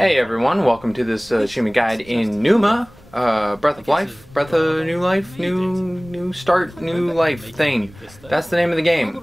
Hey everyone, welcome to this uh, achievement guide in Pneuma, uh, Breath of Life, Breath of New Life, New New Start, New Life thing. That's the name of the game.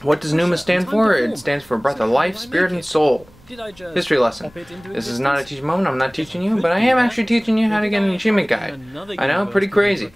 what does Pneuma stand for? It stands for Breath of Life, Spirit, and Soul. History lesson. This is not a teaching moment, I'm not teaching you, but I am actually teaching you how to get an achievement guide. I know, pretty crazy.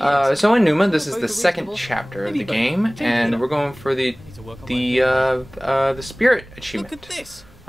Uh, so in Pneuma, this is the second chapter of the game, and we're going for the the uh, uh, the Spirit achievement.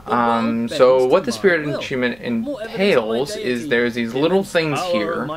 Um, so what the spirit achievement entails is there's these little things here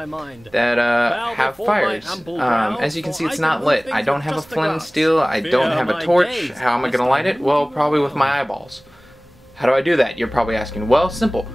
that uh, have fires. Um, as you can see, it's not lit. I don't have a flint and steel. I don't have a torch. How am I going to light it? Well, probably with my eyeballs. How do I do that? You're probably asking. Well, simple.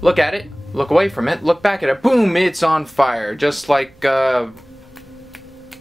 Look at it. Look away from it. Look back at it. Boom! It's on fire. Just like uh,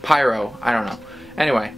pyro. I don't know. Anyway,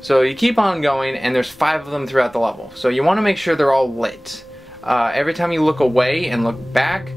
so you keep on going, and there's five of them throughout the level. So you want to make sure they're all lit. Uh, every time you look away and look back,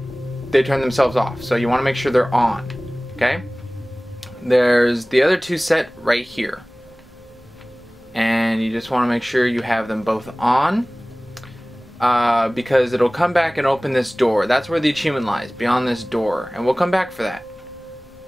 they turn themselves off. So you want to make sure they're on. Okay? There's the other two set right here. And you just want to make sure you have them both on. Uh, because it'll come back and open this door. That's where the achievement lies, beyond this door. And we'll come back for that.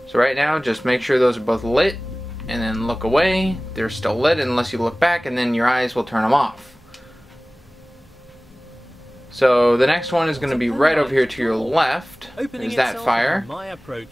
So right now, just make sure those are both lit and then look away. They're still lit unless you look back and then your eyes will turn them off. So the next one is going to be right over here to your left. There's that fire.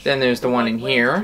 Then there's the one in here.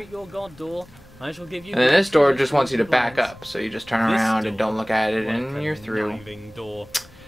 And then this door just wants you to back up. So you just turn around and don't look at it and you're through.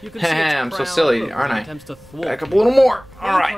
I'm so silly, aren't I? Back up a little more. Alright.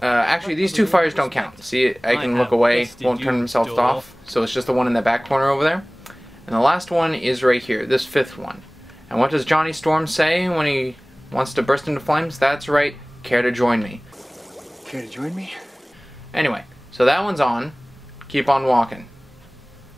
Uh, actually, these two fires don't count. See, I can look away, won't turn themselves off. So it's just the one in the back corner over there. And the last one is right here, this fifth one. And what does Johnny Storm say when he wants to burst into flames? That's right, care to join me. Care to join me? Anyway, so that one's on. Keep on walking.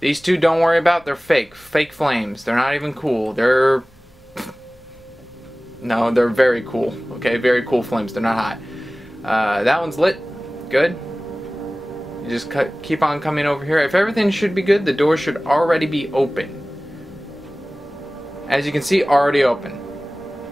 These two, don't worry about. They're fake. Fake flames. They're not even cool. They're no, they're very cool. Okay, very cool flames. They're not hot. Uh, that one's lit. Good. You just cut, keep on coming over here. If everything should be good, the door should already be open. As you can see, already open.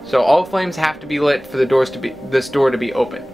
So all flames have to be lit for the doors to be this door to be open.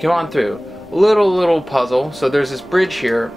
Come on through. Little little puzzle. So there's this bridge here,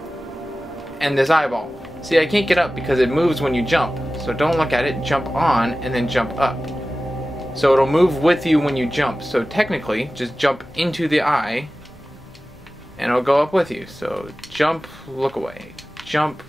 and this eyeball. See, I can't get up because it moves when you jump. So don't look at it. Jump on and then jump up. So it'll move with you when you jump. So technically, just jump into the eye and it'll go up with you. So jump, look away. Jump.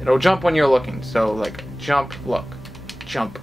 It'll jump when you're looking. So like jump, look. Jump.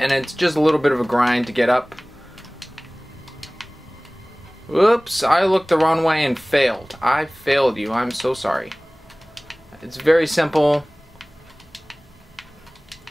And it's just a little bit of a grind to get up. Oops, I looked the wrong way and failed. I failed you. I'm so sorry. It's very simple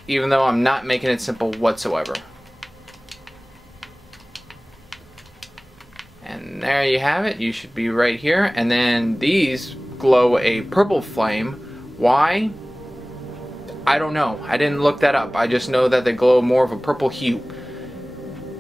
even though I'm not making it simple whatsoever. And there you have it. You should be right here. And then these glow a purple flame. Why? I don't know. I didn't look that up. I just know that they glow more of a purple hue.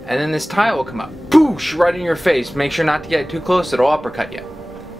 And then this tile will come up. Boosh! Right in your face. Make sure not to get too close. It'll uppercut you.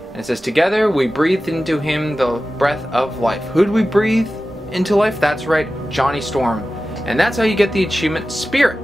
And it says, Together we breathed into him the breath of life. Who'd we breathe? into life? That's right, Johnny Storm. And that's how you get the achievement Spirit.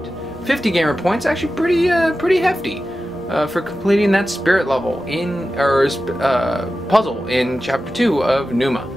50 gamer points, actually pretty uh, pretty hefty uh, for completing that Spirit level in or uh, puzzle in Chapter 2 of Pneuma.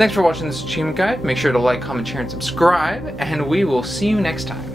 Thanks for watching this achievement guide. Make sure to like, comment, share, and subscribe, and we will see you next time.